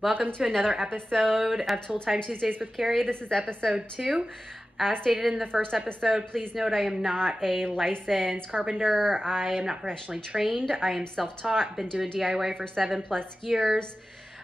Welcome to another episode of Tool Time Tuesdays with Carrie. This is episode two. As stated in the first episode, please note I am not a licensed carpenter. I am not professionally trained. I am self-taught, been doing DIY for seven plus years.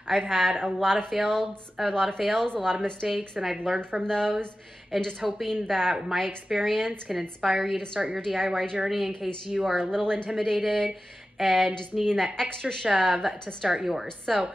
I've had a lot of fails, a lot of fails, a lot of mistakes, and I've learned from those. And just hoping that my experience can inspire you to start your DIY journey in case you are a little intimidated and just needing that extra shove to start yours. So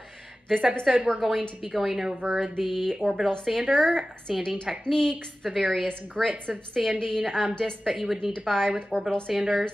this episode, we're going to be going over the orbital sander, sanding techniques, the various grits of sanding um, discs that you would need to buy with orbital sanders.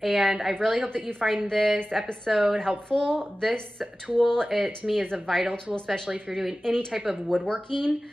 And I really hope that you find this episode helpful. This tool, it to me is a vital tool, especially if you're doing any type of woodworking.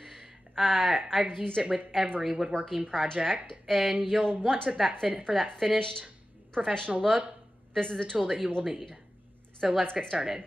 Uh, I've used it with every woodworking project and you'll want to that fin for that finished professional look. This is a tool that you will need. So let's get started.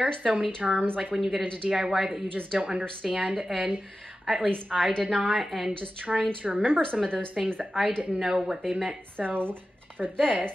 There are so many terms like when you get into DIY that you just don't understand and at least I did not and just trying to remember some of those things that I didn't know what they meant. So for this,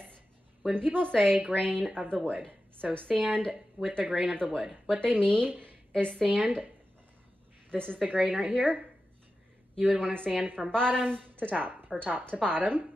when people say grain of the wood, so sand with the grain of the wood, what they mean is sand, this is the grain right here. You would want to sand from bottom to top or top to bottom.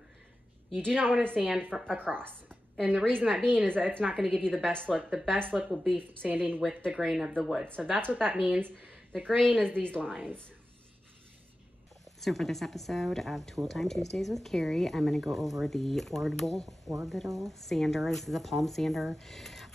You do not want to sand from across. And the reason that being is that it's not going to give you the best look. The best look will be sanding with the grain of the wood. So that's what that means. The grain is these lines. So for this episode of Tool Time Tuesdays with Carrie, I'm going to go over the Orbital, Orbital sander. This is a palm sander.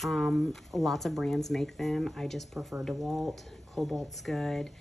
Um, lots of brands make them. I just prefer DeWalt. Kobalt's good.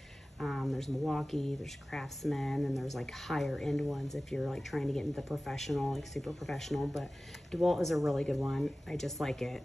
Um, there's Milwaukee, there's Craftsman, and there's like higher end ones if you're like trying to get into the professional, like super professional. But DeWalt is a really good one. I just like it.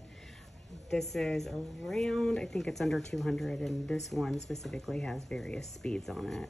This is around, I think it's under 200, and this one specifically has various speeds on it,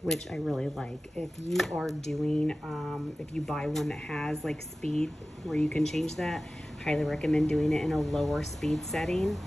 which I really like. If you are doing, um, if you buy one that has like speed where you can change that, highly recommend doing it in a lower speed setting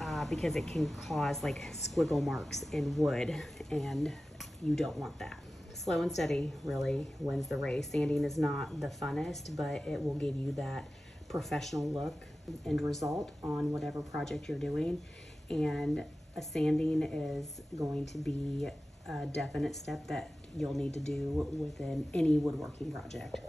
uh, because it can cause like squiggle marks in wood and you don't want that. Slow and steady really wins the race. Sanding is not the funnest, but it will give you that professional look and result on whatever project you're doing. And a sanding is going to be a definite step that you'll need to do within any woodworking project.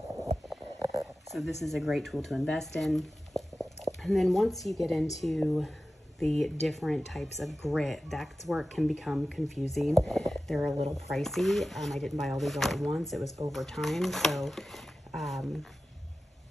So this is a great tool to invest in. And then once you get into the different types of grit. That's where it can become confusing. They're a little pricey. Um, I didn't buy all these all at once. It was over time. So um,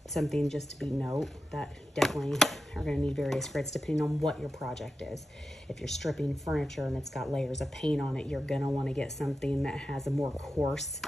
something just to be note that definitely are going to need various grits depending on what your project is. If you're stripping furniture and it's got layers of paint on it, you're going to want to get something that has a more coarse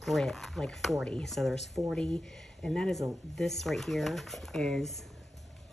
grit like 40. So there's 40 and that is a, this right here is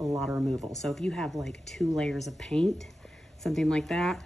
a lot of removal. So if you have like two layers of paint, something like that,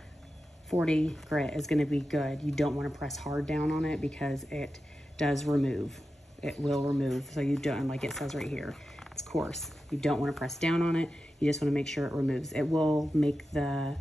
40 grit is gonna be good. You don't wanna press hard down on it because it does remove. It will remove, so you don't, like it says right here, it's coarse. You don't wanna press down on it. You just wanna make sure it removes. It will make the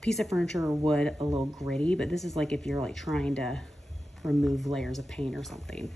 piece of furniture or wood a little gritty, but this is like if you're like trying to remove layers of paint or something.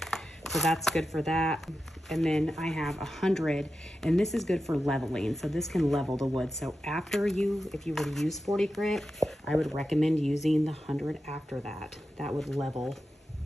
So that's good for that. And then I have a hundred, and this is good for leveling. So this can level the wood. So after you, if you were to use 40 grit, I would recommend using the hundred after that. That would level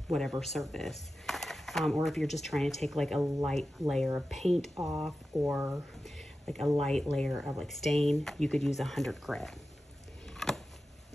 whatever surface. Um, or if you're just trying to take like a light layer of paint off or like a light layer of like stain, you could use a 100 grit.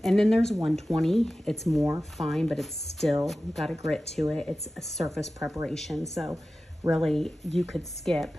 And then there's 120. It's more fine, but it's still got a grit to it. It's a surface preparation. So really you could skip,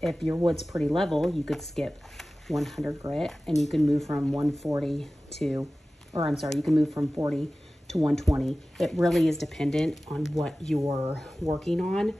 if your wood's pretty level, you could skip 100 grit and you can move from 140 to, or I'm sorry, you can move from 40 to 120. It really is dependent on what you're working on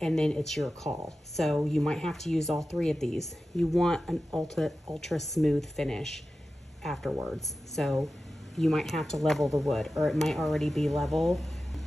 and then it's your call. So you might have to use all three of these. You want an ultra, ultra smooth finish afterwards. So you might have to level the wood or it might already be level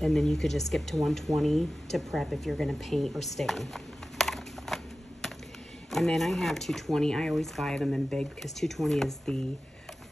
and then you could just skip to 120 to prep if you're gonna paint or stain. And then I have 220. I always buy them in big because 220 is the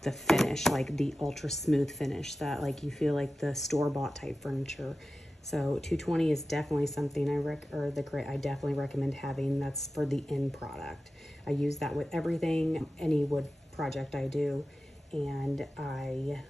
the finish, like the ultra smooth finish that like you feel like the store-bought type furniture. So 220 is definitely something I rec or the grit I definitely recommend having. That's for the end product. I use that with everything, any wood project I do, and I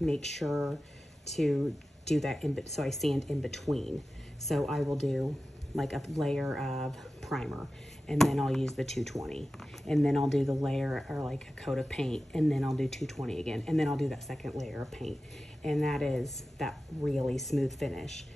make sure to do that in, so I sand in between. So I will do like a layer of primer and then I'll use the 220 and then I'll do the layer or like a coat of paint and then I'll do 220 again and then I'll do that second layer of paint. And that is that really smooth finish.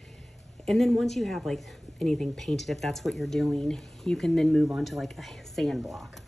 And then once you have like anything painted if that's what you're doing you can then move on to like a sand block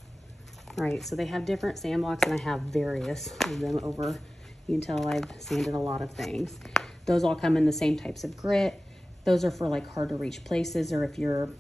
right so they have different sand blocks and I have various of them over you can tell I've sanded a lot of things those all come in the same types of grit those are for like hard to reach places or if you're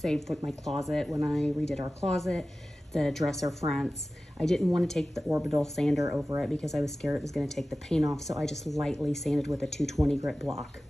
say with my closet when I redid our closet, the dresser fronts. I didn't want to take the orbital sander over it because I was scared it was going to take the paint off, so I just lightly sanded with a 220 grit block.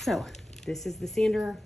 So this is the sander.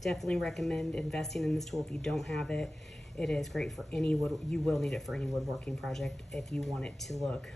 Definitely recommend investing in this tool if you don't have it. It is great for any wood, you will need it for any woodworking project if you want it to look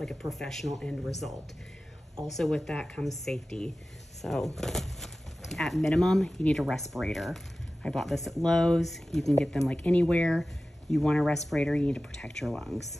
like a professional end result. Also with that comes safety. So at minimum, you need a respirator. I bought this at Lowe's. You can get them like anywhere. You want a respirator, you need to protect your lungs.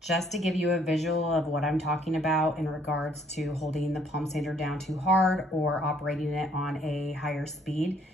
Just to give you a visual of what I'm talking about in regards to holding the palm sander down too hard or operating it on a higher speed,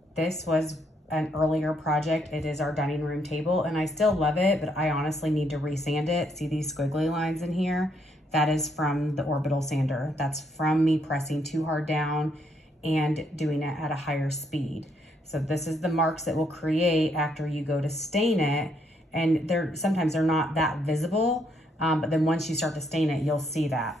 this was an earlier project. It is our dining room table and I still love it, but I honestly need to resand it. See these squiggly lines in here? That is from the orbital sander. That's from me pressing too hard down and doing it at a higher speed. So this is the marks that will create after you go to stain it. And they're sometimes they're not that visible, um, but then once you start to stain it, you'll see that.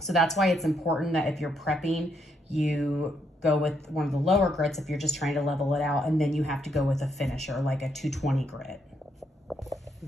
So that's why it's important that if you're prepping, you go with one of the lower grits if you're just trying to level it out, and then you have to go with a finisher, like a 220 grit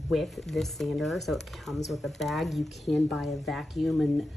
with this sander. So it comes with a bag. You can buy a vacuum and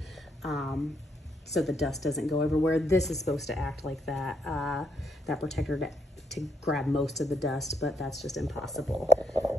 um, so the dust doesn't go everywhere. This is supposed to act like that, uh, that protector to, to grab most of the dust, but that's just impossible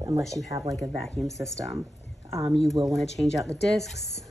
unless you have like a vacuum system. Um, you will want to change out the discs.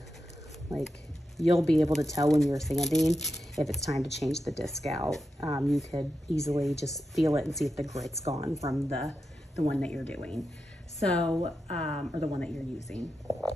Like you'll be able to tell when you're sanding if it's time to change the disc out. Um, you could easily just feel it and see if the grit's gone from the, the one that you're doing. So, um, or the one that you're using.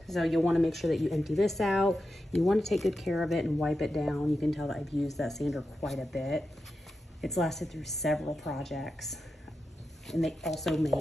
So you'll wanna make sure that you empty this out. You wanna take good care of it and wipe it down. You can tell that I've used that sander quite a bit. It's lasted through several projects. And they also make,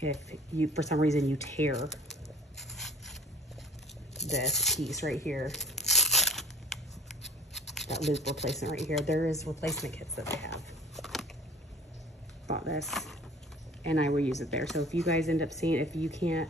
if you, for some reason you tear this piece right here, that loop replacement right here, there is replacement kits that they have. Bought this and I will use it there. So if you guys end up seeing, if you can't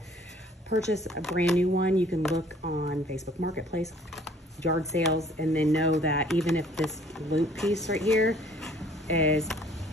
purchase a brand new one, you can look on Facebook Marketplace, yard sales, and then know that even if this loop piece right here is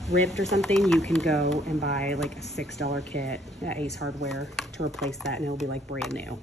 ripped or something, you can go and buy like a $6 kit at Ace Hardware to replace that and it'll be like brand new.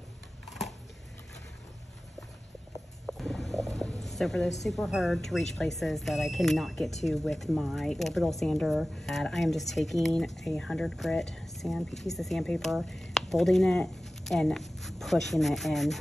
So for those super hard to reach places that I cannot get to with my orbital sander, I am just taking a 100 grit sand piece of sandpaper, folding it and pushing it in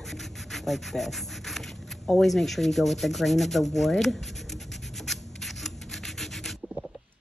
like this. Always make sure you go with the grain of the wood.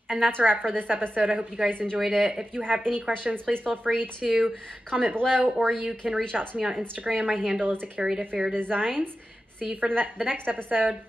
And that's a wrap for this episode. I hope you guys enjoyed it. If you have any questions, please feel free to comment below or you can reach out to me on Instagram. My handle is a Carrie'd Affair Designs. See you for the next episode.